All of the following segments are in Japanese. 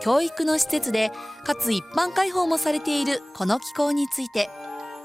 教育の施設でかつ一般開放もされているこの機構について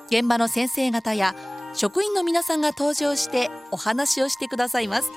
現場の先生方や職員の皆さんが登場してお話をしてくださいます。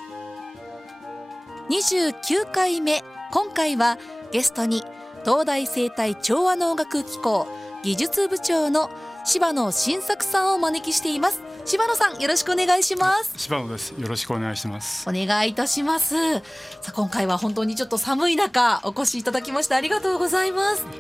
29回目今回はゲストに東大生態調和能楽機構技術部長の柴野新作さんをお招きしています。柴野さんよろしくお願いします。柴野です。よろしくお願いします。お願いいたします。さあ今回は本当にちょっと寒い中お越しいただきましてありがとうございます。は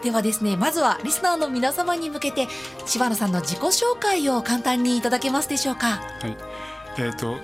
い、ではですねまずはリスナーの皆様に向けて柴野さんの自己紹介を簡単にいただけますでしょうか。はい。えーと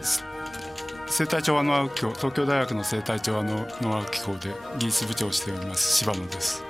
生態調和農学機構東京大学の生態調和農学機構で技術部長をしております柴野です。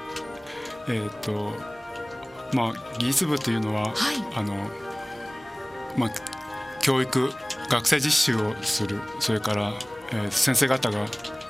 えっ、ー、とまあ技術部というのは、はい、あのまあ教育学生実習をする。それから、えー、先生方が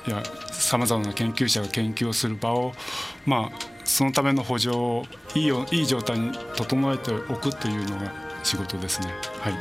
やさまざまな研究者が研究をする場をまあそのための補助をいいよいい状態に整えておくというのが仕事ですね。はい。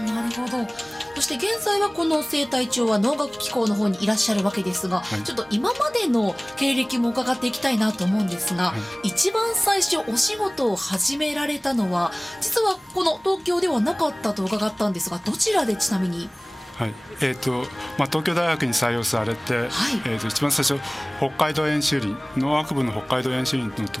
なるほど。そして現在はこの生態調は農学機構の方にいらっしゃるわけですが、はい、ちょっと今までの経歴も伺っていきたいなと思うんですが、はい、一番最初お仕事を始められたのは実はこの東京ではなかったと伺ったんですがどちらでちなみに？はいえーとまあ、東京大学に採用されて、はい、えー、と一番最初北海道演習林農学部の北海道演習林のと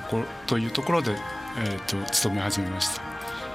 ころというところで、えーと勤め始めました。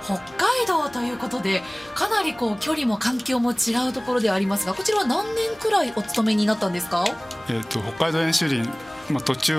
北海道ということでかなりこう距離も環境も違うところではありますがこちらは何年くらいお勤めになったんですか、えーと、北海道演習林、まあ、途中、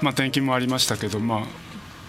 まあ、転勤もありましたけど、まあ、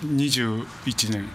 21年。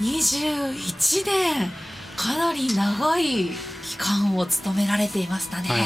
21年。かなり長い期間を務められていましたね。はい、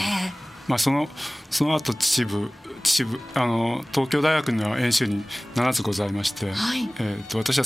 まあ、そのその後秩父秩父あの東京大学には演習に7つございまして、はい、えーと私は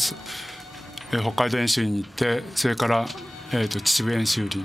えー、北海道演習に行ってそれから、えーと、秩父演習林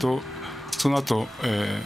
と、その後、え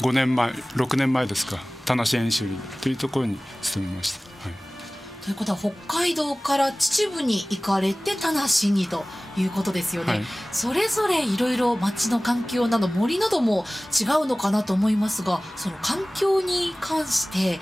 ー、5年前6年前ですか田無演習林というところに勤めました。はい、ということは北海道から秩父に行かれて田無にということですよね、はい、それぞれいろいろ町の環境など森なども違うのかなと思いますがその環境に関して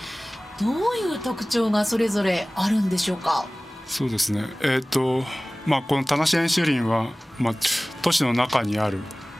どういう特徴がそれぞれあるんでしょうか？そうですね。えっ、ー、とまあ、この田無演習林は、まあ、都市の中にある、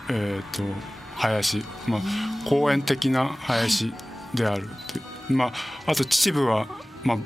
えーと、林、まあ、公園的な林である、まあ、あと秩父は、まあ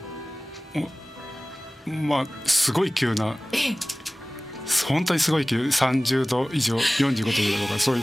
まあ、すごい急な本当にすごい急30度以上45度とかそういう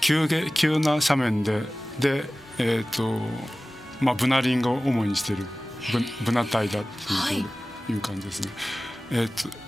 急急な斜面でで、えーとまあ、ブナ林を主にしているブブナ帯だっていう,、はい、いう感じですね。えーと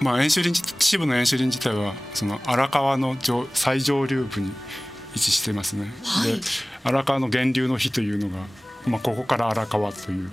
まあ、演習林秩父の演習林自体はその荒川の上最上流部に位置してますね。はい、で荒川の源流の日というのが、まあ、ここから荒川という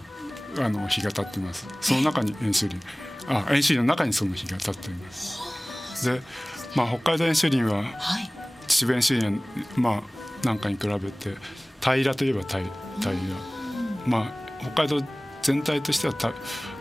あの日が立っています。その中に演習林あ演習林の中にその日が立っています。で、まあ、北海道演習林は、はい、秩父演習林まあなんかに比べて平らといえば平ら、まあ、北海道全体としてはた、ま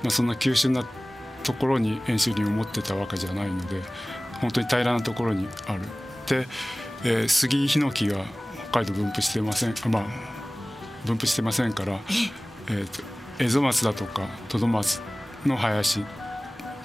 あ、そんな急峻なところに演習林を持ってたわけじゃないので本当に平らなところにある。で、えー、杉ヒノキが北海道分布してませんまあ分布してませんから、えーと、エゾマツだとかトドマツの林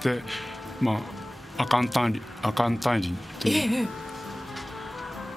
でまあアカンタンアカンタン林という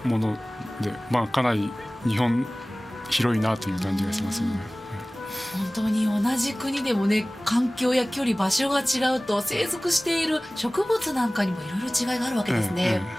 もので、まあかなり日本広いなという感じがしますよね。本当に同じ国でもね環境や距離場所が違うと生息している植物なんかにもいろいろ違いがあるわけですね。なるほど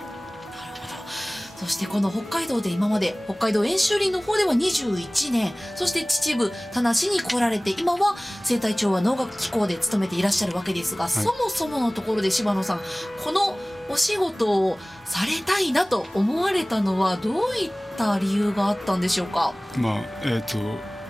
そしてこの北海道で今まで北海道演習林の方では21年そして秩父田無に来られて今は生態調和農学機構で勤めていらっしゃるわけですが、はい、そもそものところで柴野さんこのお仕事をされたいなと思われたのはどういった理由があったんでしょうか？まあえーと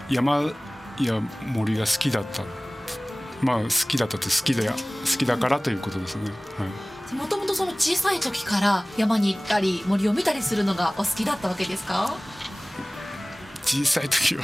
山や森が好きだったまあ好きだったって好きで好きだからということですね。はいもともとその小さい時から山に行ったり森を見たりするのがお好きだったわけですか？小さい時は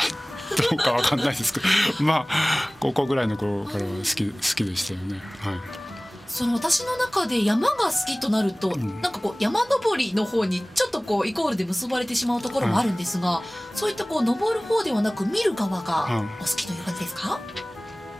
どうかわかんないですけどまあ高校ぐらいの頃からは好き好きでしたよね。はいその私の中で山が好きとなると、ん。なんかこう山登りの方にちょっとこうイコールで結ばれてしまうところもあるんですが、そういったこう登る方ではなく見る側がお好きという感じですか、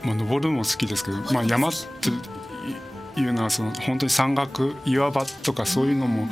まあ、登るのも好きですけど、まあ、山っていうのはその本当に山岳岩場とかそういうのも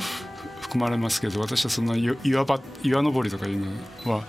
含まれますけど私はそんな岩岩場岩登りとかいうのは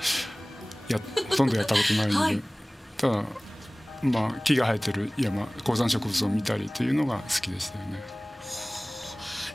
やほとんどやったことないので、はい。ただまあ木が生えてる山高山植物を見たりというのが好きでしたよね。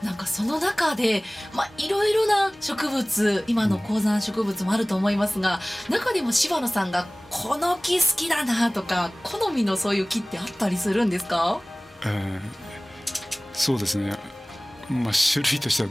なんかその中で、まあ、いろいろな植物今の高山植物もあると思いますが、中でも柴野さんがこの木好きだなとか好みのそういう木ってあったりするんですか？えーそうですね、まあ、種類としては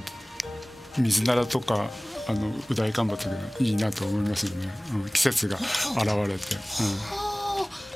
水ならとかあのウダイカンバとかいいなと思いますよね、うん、季節が現れて、はあ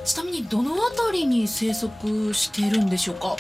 ちなみにどの辺りに生息しているんでしょうか？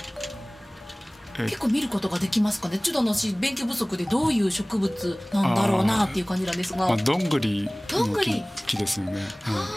え。結構見ることができますかね？ちょっとあの私勉強不足でどういう植物なんだろうなっていう感じなんですが、まあ、どんぐりの木どんぐり？木ですよね、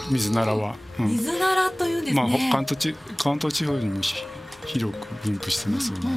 うん、水ならは、うん。水ならというんですね、まあ、関東地関東地方にもひ広く分布してますよね、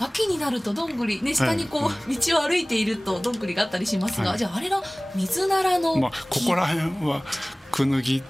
秋になるとどんぐりね下にこう、道を歩いているとどんぐりがあったりしますが、はい。じゃああれが水ならのうんまあ、ここら辺はクヌギ木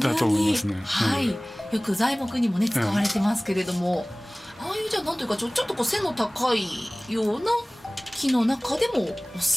だと思いますね。はい、うんよく材木にもね使われてますけれども、ああいうじゃあなんというかちょちょっとこう背の高いような木の中でもお好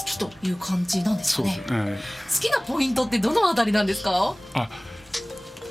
きという感じなんですかね。すね、好きなポイントってどのあたりなんですか？はあ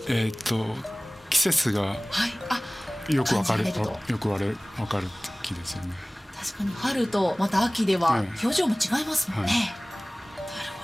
えっ、と季節がい。あよくわかる。感じられるよくわれわかる木ですよね。確かに春とまた秋ではうん表情も違いますもんね、はい。なる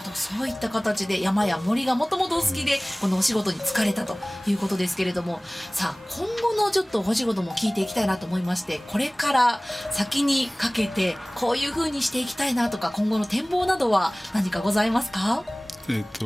ほど。そういった形で山や森がもともとお好きでこのお仕事に就かれたということですけれどもさあ今後のちょっとお仕事も聞いていきたいなと思いましてこれから先にかけてこういうふうにしていきたいなとか今後の展望などは何かございますか？えっ、と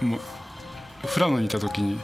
もう富良野にいた時に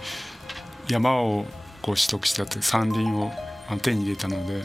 山をこう取得したって山林を手に入れたので、はい。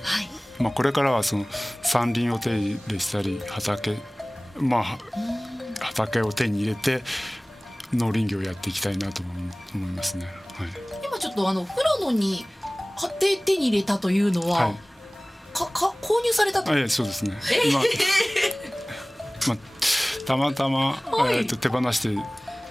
まあ、これからはその山林を手入れしたり畑まあ畑を手に入れて農林業をやっていきたいなと思いますね。はい。今ちょっとあの富良野に買って手に入れたというのは、はい。かか購入されたと？あいやそうですね。まあまあたまたま、はい。えー、と手放して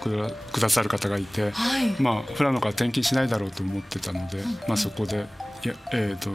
くだくださる方がいて、はい。まあ富良野から転勤しないだろうと思ってたので、まあそこでいやえっ、と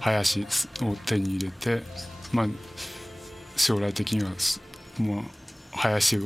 林を手に入れて、まあ将来的にはすもう林を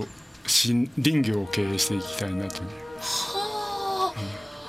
森林業を経営していきたいなという。は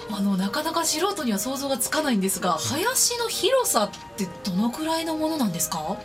あ、あのなかなか素人には想像がつかないんですが林の広さってどのくらいのものなんですか？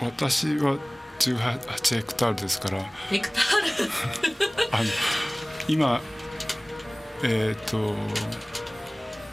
私は18ヘクタールですから。ヘクタール。あの今えっ、と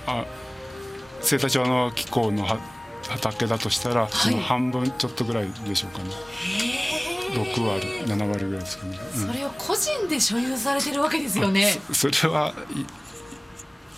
あ清田町の気候のは畑だとしたら、い。その半分ちょっとぐらいでしょうかね6割7割ぐらいですかね、うん。それを個人で所有されてるわけですよね。そそれはい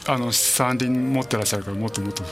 あの山林持ってらっしゃるからもっともっと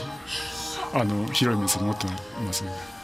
あの広い店持ってますね。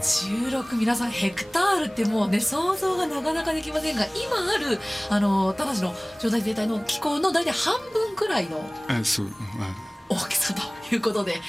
16皆さんヘクタールってもうね想像がなかなかできませんが今あるあのただしの状態全体の気候の大体半分くらいの大きさということで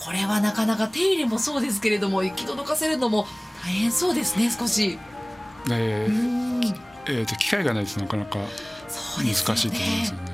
これはなかなか手入れもそうですけれども行き届かせるのも大変そうですね少し。でうんえー、と機械がないとなかなか難しいと思いますよねね。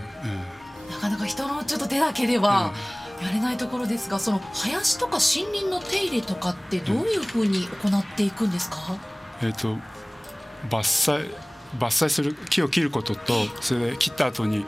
えなかなか人のちょっと手だけではやれないところですが、その林とか森林の手入れとかってどういうふうに行っていくんですか、えー、と伐採伐採する木を切ることとそれで切った後に、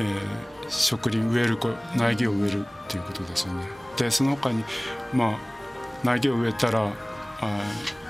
えー植林植えるこ苗木を植えるっていうことですよね。でその他にまあ苗木を植えたらあー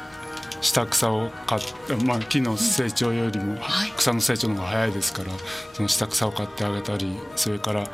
下草を買って、まあ、木の成長よりもはい。草の成長の方が早いですからその下草を買ってあげたりそれから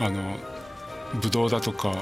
あのブドウだとか、あ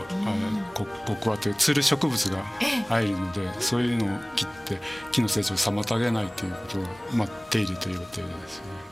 こコクワというつる植物がええ。入るのでそういうのを切って木の成長を妨げないということが、まあ、手入れという予定ですよね。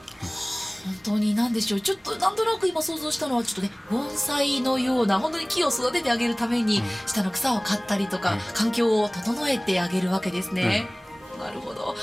本当に何でしょう。ちょっとなんとなく今想像したのはちょっとね盆栽のような本当に木を育ててあげるために、うん。下の草を刈ったりとか、はい環境を整えてあげるわけですね、なるほど。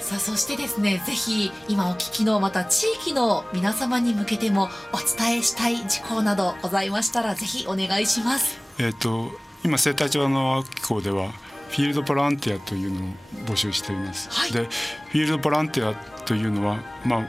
さあそしてですねぜひ今お聞きのまた地域の皆様に向けてもお伝えしたい事項などございましたらぜひお願いします。えっ、と今生態町の機構ではフィールドボランティアというのを募集しています。はい。でフィールドボランティアというのはまあ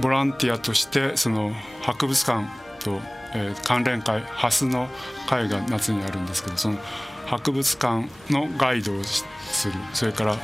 ボランティアとしてその博物館と、えー関連会ハスの会が夏にあるんですけどその博物館のガイドをしする。それから、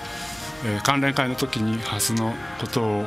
えー関連会の時にハスのことを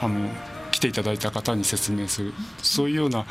あの来ていただいた方に説明する。そういうような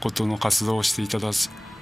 ことの活動をしていただ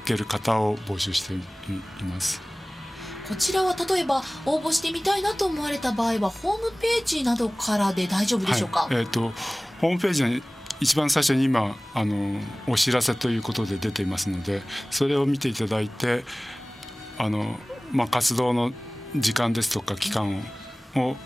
ける方を募集していいます。こちらは例えば応募してみたいなと思われた場合はホームページなどからで大丈夫でしょうか、はい、えー、とホームページに一番最初に今あのお知らせということで出ていますのでそれを見ていただいてあの、まあ、活動の時間ですとか期間を、を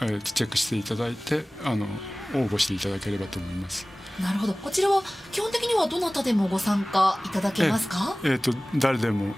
えーチェックしていただいてあの応募していただければと思います。なるほどこちらは基本的にはどなたでもご参加いただけますか？えー、と誰でも、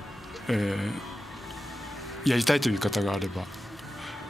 えーやりたいという方があれば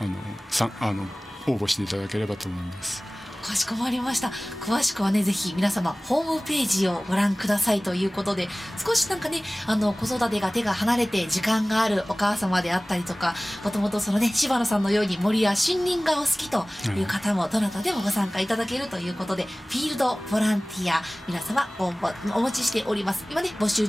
あのさあの応募していただければと思います。かしこまりました。詳しくはねぜひ皆様ホームページをご覧くださいということで少しなんかねあの子育てが手が離れて時間があるお母様であったりとかもともとそのね柴野さんのように森や森林がお好きという方もどなたでもご参加いただけるということで、フィールドボランティア皆様ご応募お待ちしております。今ね募集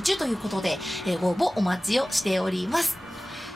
中ということで、えーご応募お待ちをしております。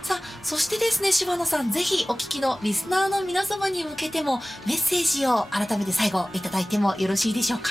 さあそしてですね柴野さんぜひお聞きのリスナーの皆様に向けてもメッセージを改めて最後いただいてもよろしいでしょうか？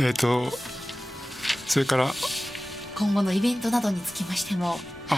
えー、とそれから今後のイベントなどにつきましても。あ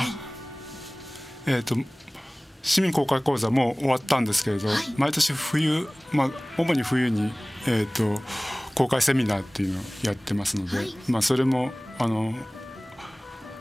えー、と市民公開講座もう終わったんですけれど、はい。毎年冬、まあ、主に冬に、えー、と公開セミナーっていうのをやってますので、はい。まあ、それもあの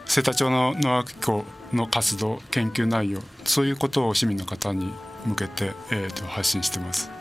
瀬田町の農学機構の活動研究内容そういうことを市民の方に向けて、えー、と発信してます。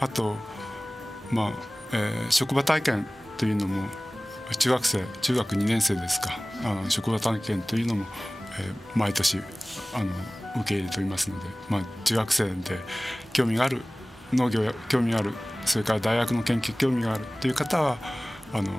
あと、まあえー職場体験というのも中学生中学2年生ですかあの職場体験というのも、えー毎年あの受け入れておりますので、まあ、中学生で興味がある農業や興味があるそれから大学の研究興味があるという方はあの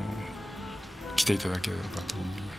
来ていただければと思います。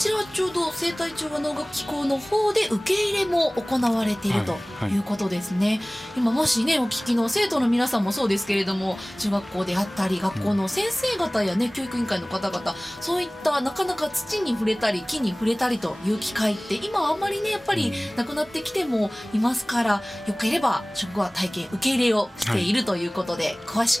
こちらはちょうど生態調和農学機構の方で受け入れも行われているとはいはい。いうことですね、今もしねお聞きの生徒の皆さんもそうですけれども中学校であったり学校の先生方やね、教育委員会の方々そういったなかなか土に触れたり木に触れたりという機会って今あんまりねやっぱりなくなってきてもいますからよければ職場体験受け入れをしているということで、詳し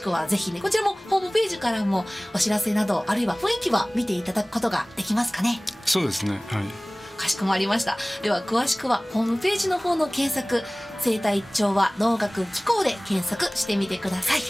くはぜひねこちらもホームページからもお知らせなどあるいは雰囲気は見ていただくことができますかねそうですね。はい。かしこまりました。では詳しくはホームページの方の検索。生態調和農学機構で検索してみてください。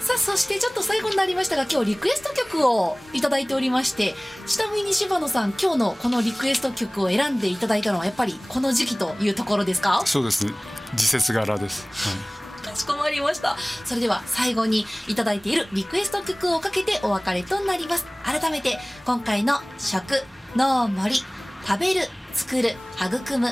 さあそしてちょっと最後になりましたが今日リクエスト曲をいただいておりましてちなみに柴野さん今日のこのリクエスト曲を選んでいただいたのはやっぱりこの時期というところですか？そうですね。時節柄です。はいかしこまりましたそれでは最後にいただいているリクエスト曲をかけてお別れとなります改めて今回の食農森食べる作る育む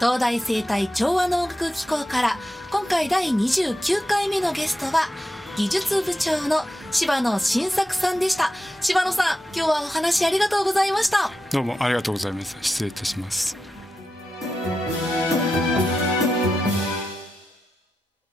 東大生態調和農学機構から今回第29回目のゲストは技術部長の柴野新作さんでした柴野さん今日はお話ありがとうございましたどうもありがとうございます。失礼いたします。